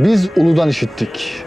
Biz uludan işittik.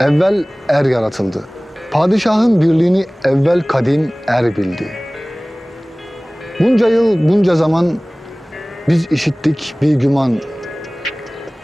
Evvel er yaratıldı. Padişahın birliğini evvel kadim er bildi. Bunca yıl, bunca zaman biz işittik bir güman.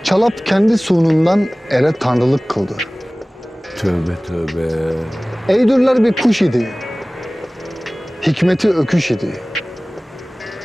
Çalap kendi sunundan ere tanrılık kıldı. Tövbe tövbe. Eydürler bir kuş idi. Hikmeti öküş idi.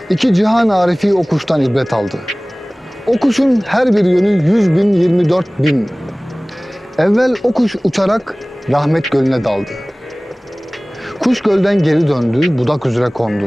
İki cihan arifi o kuştan ibret aldı. O kuşun her bir yönü yüz bin, yirmi dört bin. Evvel o kuş uçarak rahmet gölüne daldı. Kuş gölden geri döndü, budak üzere kondu.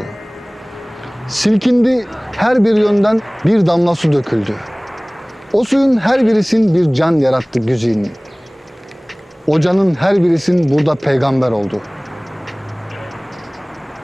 Silkindi, her bir yönden bir damla su döküldü. O suyun her birisin bir can yarattı güzin. O canın her birisin burada peygamber oldu.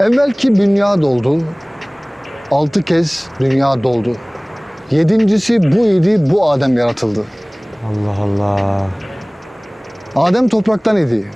Evvelki dünya doldu, altı kez dünya doldu. Yedincisi bu idi, bu Adem yaratıldı. Allah Allah. Adem topraktan idi.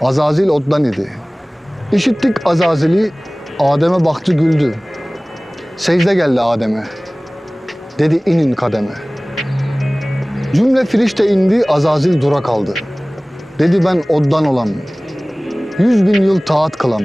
Azazil ottan idi. İşittik Azazil'i, Adem'e baktı güldü. Secde geldi Adem'e. Dedi inin kademe. Cümle firişte indi, Azazil dura kaldı. Dedi ben oddan olam. Yüz bin yıl taat kılam.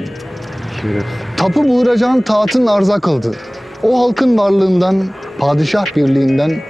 Tapu buyuracağın taatın arza kıldı. O halkın varlığından, padişah birliğinden,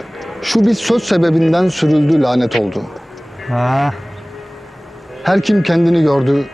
şu bir söz sebebinden sürüldü lanet oldu. Ha. Her kim kendini gördü,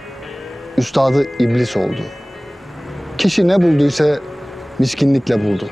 üstadı iblis oldu. Kişi ne bulduysa miskinlikle buldu.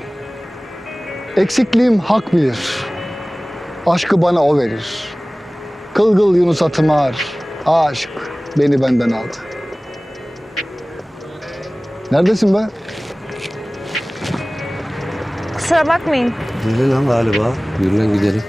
Eksikliğim hak bilir, aşkı bana o verir. Kılgıl Yunus'a tımar, aşk beni benden aldı. Neredesin be? Kusura bakmayın. Deli lan galiba. Yürü lan gidelim.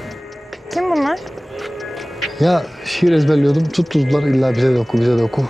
Kim bunlar? Ya şiir ezberliyordum, tutturdular illa bize de oku, bize de oku.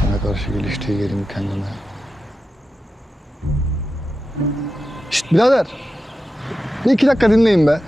Sana karşı geliştiği yerim kendime. Şşt birader. Bir iki dakika dinleyin be.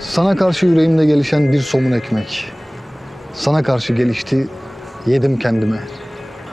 Sana karşı yüreğimde gelişen bir somun ekmek. Sana karşı gelişti, yedim kendime.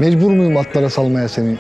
Mecbur muyum atlara salmaya seni?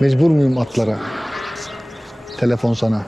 Mecbur muyum atlara? Telefon sana.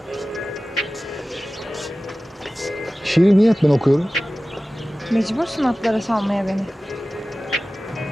Şiiri niye ben okuyorum? Mecbursun atlara salmaya beni.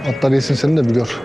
Atlar yesin seni de bir gör.